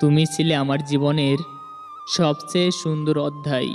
তুমি ছিলে আমার জীবনের সবচেয়ে সুন্দর অধ্যায়,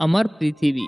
আমার পৃথিবী।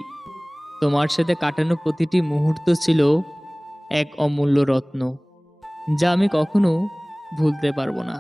তোমার সাথে কাটানো প্রতিটি মুহূর্ত ছিল এক অমূল্য রত্ন, যা আমি কখনো ভুলতে পারব না।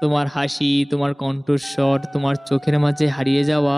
তোমার হাসি, তোমার কণ্ঠস্বর, তোমার চোখের মাঝে হারিয়ে যাওয়া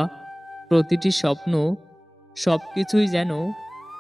প্রতিটি স্বপ্ন সব কিছুই যেন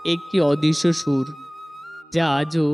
একটি অদৃশ্য সুর, যা আজও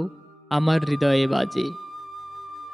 আমার হৃদয়ে বাজে।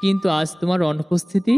কিন্তু আজ তোমার অনুপস্থিতি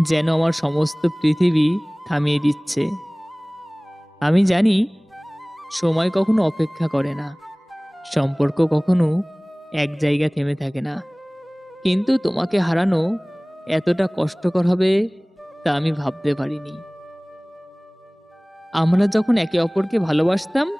যেন আমার সমস্ত পৃথিবী থামিয়ে দিচ্ছে। আমি জানি, সময় কখনো অপেক্ষা করে না। সম্পর্ক কখনো এক জায়গা থেমে থাকে না। কিন্তু তোমাকে হারানো এতটা কষ্টকর হবে তা আমি ভাবতে পারিনি। আমরা যখন একে অপরকে ভালোবাসতাম,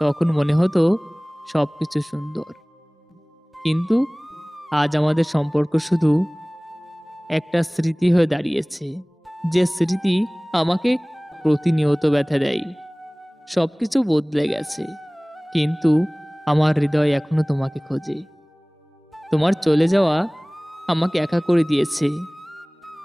তখন মনে হতো সব কিছু সুন্দর। কিন্তু আজ আমাদের সম্পর্ক শুধু একটা স্মৃতি হয়ে দাঁড়িয়েছে। যে স্মৃতি আমাকে প্রতিনিয়ত ব্যথা দেয়। সব কিছু বদলে গেছে। কিন্তু আমার হৃদয় এখনও তোমাকে খোঁজে। তোমার চলে যাওয়া আমাকে একা করে দিয়েছে।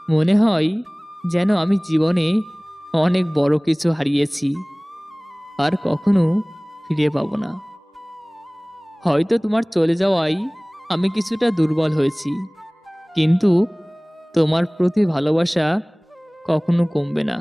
মনে হয় যেন আমি জীবনে অনেক বড় কিছু হারিয়েছি। আর কখনো ফিরে পাবো না। হয়তো তোমার চলে যাওয়ায় আমি কিছুটা দুর্বল হয়েছি। কিন্তু তোমার প্রতি ভালোবাসা কখনো কমবে না।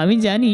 আমি জানি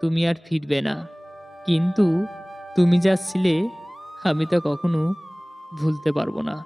তুমি আর ফিরবে না, কিন্তু তুমি যা ছিলে আমি তা কখনো ভুলতে পারব না।